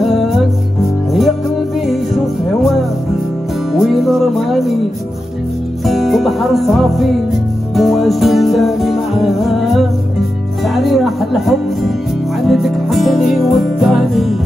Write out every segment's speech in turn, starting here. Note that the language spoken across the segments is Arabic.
هواك يا قلبي شوف هواك وين رماني وبحر صافي مواش تاني معاك تعريح يعني الحب عندك حسني وداني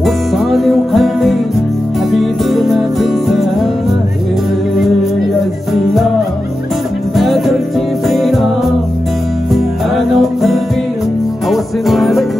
وصاني وقلبي حبيبي ما تنساه. يا زياد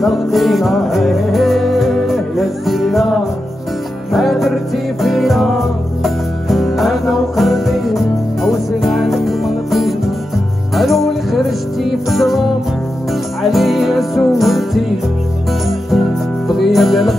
I'll clean our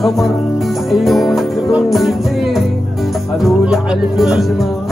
القمر عيونك ضويتي قالوا لي على الكلمة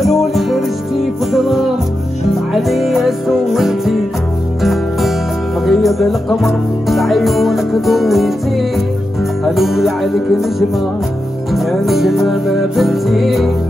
قالوا لي فرشتي في ظلام علي سويتي. مغيب القمر بعيونك ضويتي. قالوا لي عليك نجمة يا نجمة ما بنتي.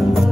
Thank you.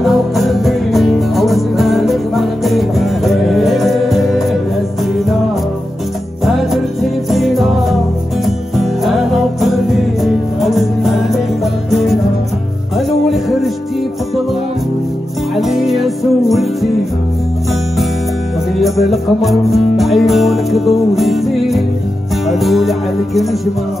القمر بعيونك ضوي يسير قالوا لي عليك نجمة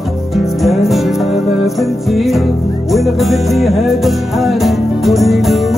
يا نجمة ما بنتي وين غبتي هذا الحال قولي لي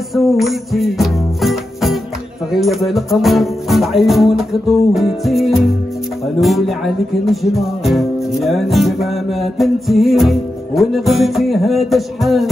سويتي. غيب القمر بعيونك ضويتي قالوا لي عليك نجمة يا نجمة ما بنتي ونغمتي هذا شحال؟